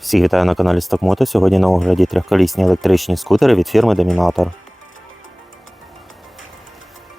Всіх вітаю на каналі Стокмото. Сьогодні на огляді трьохколісні електричні скутери від фірми Домінатор.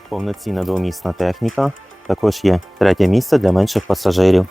Повноцінна двомісна техніка. Також є третє місце для менших пасажирів.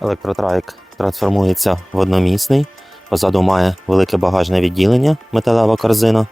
Електротрайк трансформується в одномісний. Позаду має велике багажне відділення, металева корзина.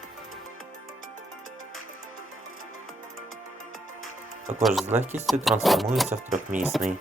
Також з легкістю трансформується в трьохмісний.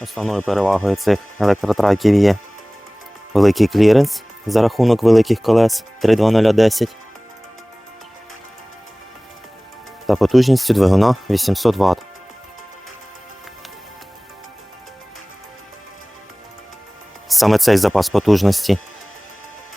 Основною перевагою цих електротраків є великий кліренс за рахунок великих колес 32010 та потужністю двигуна 800 Вт. Саме цей запас потужності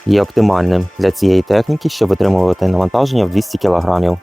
є оптимальним для цієї техніки, щоб витримувати навантаження в 200 кг.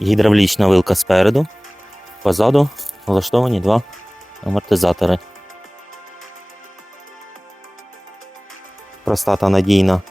Гідравлічна вилка спереду, позаду влаштовані два амортизатори. Проста та надійна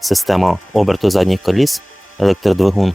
система оберту задніх коліс, електродвигун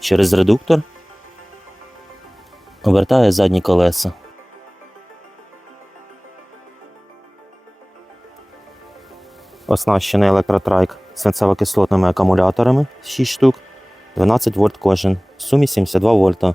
через редуктор обертає задні колеса. Оснащений електротрайк свинцево-кислотними акумуляторами 6 штук, 12 вольт кожен, в сумі 72 вольта.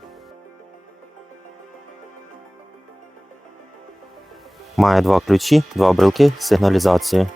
Має два ключі, два брелки сигналізації.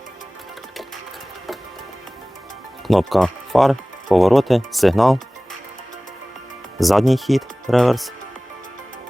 Кнопка фар, повороти, сигнал, задній хід, реверс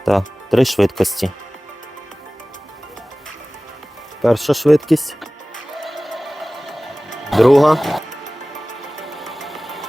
та три швидкості. Перша швидкість. Друга.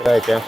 Третя.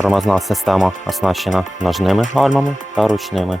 Тормозна система оснащена ножними гальмами та ручними.